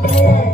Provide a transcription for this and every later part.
Oh.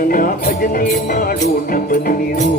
ಭಜನ ಭಜನೆ ಮಾಡೋಣ ಬನ್ನಿರು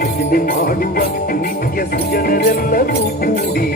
ಭಜನೆ ಮಾಡುವ ನಿತ್ಯ ಸುಜನರೆಲ್ಲರೂ ಕೂಡಿ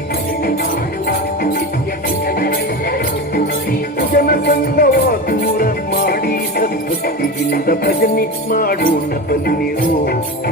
ಜನ ಸಂಘವಾದ ಭಕ್ತಿಯಿಂದ ಭಜನೆ ಮಾಡೋಣ ಬನ್ನಿರು.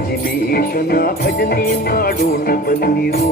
ಜಿಲೇಶನ ಭಜನೆ ಮಾಡೋಣ ಬನ್ನಿರು.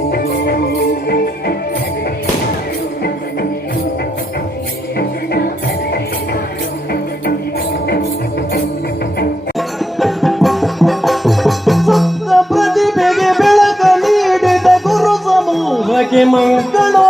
ಪ್ರತಿಭೆಗೆ ಬೆಳಕ ನೀಡಿದ ಗುರು ಸಮೂಹಕ್ಕೆ ಮಂಗಳೋ.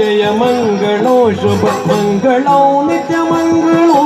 नित्यमङ्गलो शुभमङ्गलो नित्यमङ्गलो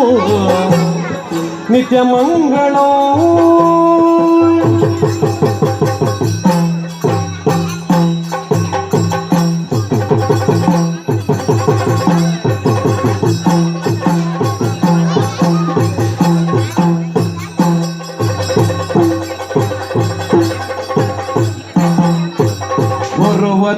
नित्यमङ्गलो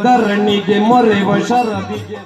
ಧರಣಿಗೆ ಮೊರೆವ ಶರದಿಗೆ